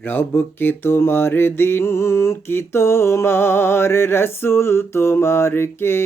রবকে তোমার দিন কি তোমার, রসুল তোমার কে?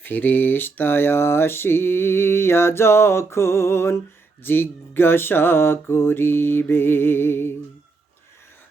ফিরিস্তায় আসিয়া যখন জিজ্ঞাসা করিবে,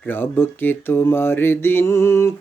রবকে তোমার দিন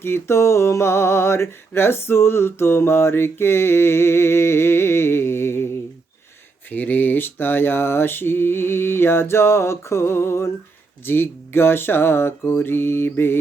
কি তোমার, রসুল তোমার কে? ফেরেশতায় আসিয়া যখন জিজ্ঞাসা করিবে,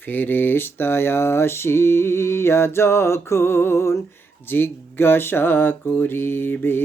ফেরেশতায় আসিয়া যখন জিজ্ঞাসা করিবে,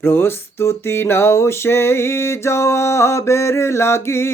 প্রস্তুতি নাও সেই জবাবের লাগি।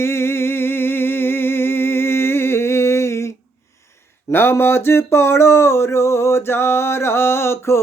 নামাজ পড়ো, রোজা রাখো।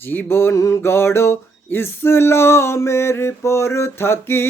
জীবন গড় ইসলামের পর থাকি।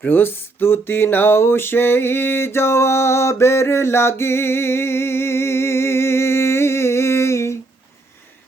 প্রস্তুতি নাও সেই জবাবের লাগি।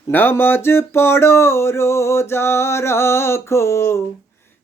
নামাজ পড়ো, রোজা রাখো।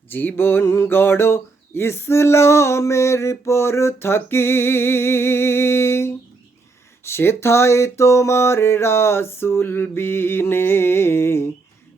জীবন গড় ইসলামের পর থাকি। সেথায় তোমার রাসুল বিনে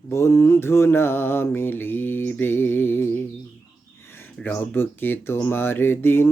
বন্ধু না মিলিবে। রবকে তোমার দিন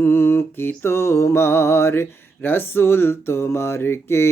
কি তোমার, রসুল তোমার কে?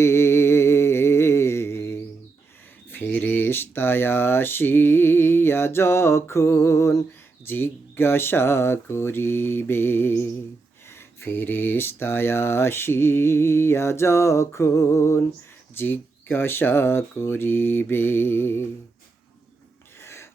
ফেরেশতায় আসিয়া যখন জিজ্ঞাসা করিবে ফেরেশতায় আসিয়া যখন জিজ্ঞাসা করিবে,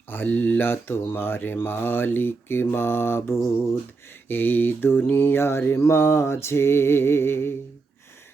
আল্লাহ তোমার মালিক মাবুদ এই দুনিয়ার মাঝে।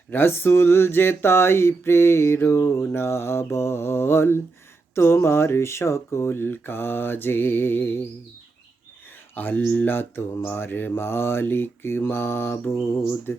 রাসুল যে তাই প্রেরণা বল তোমার সকল কাজে। আল্লাহ তোমার মালিক মাবুদ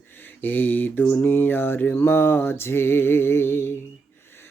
এই দুনিয়ার মাঝে।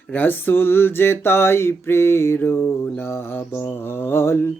রাসুল যে তাই প্রেরণা বল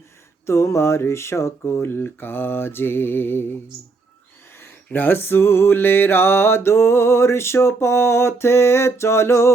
তোমার সকল কাজে। রসুলের আদর্শ পথে চলো।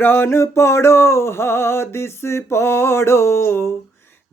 কোরআন পড়ো, হাদিস পড়ো।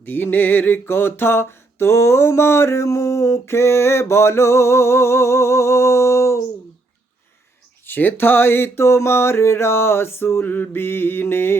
দিনের কথা তোমার মুখে বলো। সেথাই তোমার রাসুল বিনে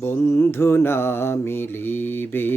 বন্ধু না মিলিবে।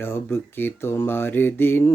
রবকে তোমার দিন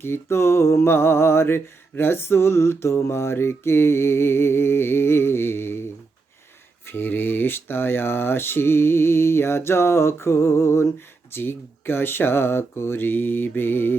কি তোমার? রসুল তোমার কে? ফেরেশতায় আসিয়া যখন জিজ্ঞাসা করিবে,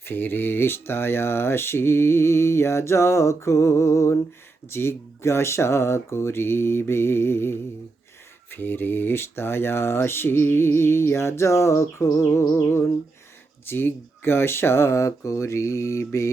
ফেরেশতায় আসিয়া যখন জিজ্ঞাসা করিবে ফেরেশতায় আসিয়া যখন জিজ্ঞাসা করিবে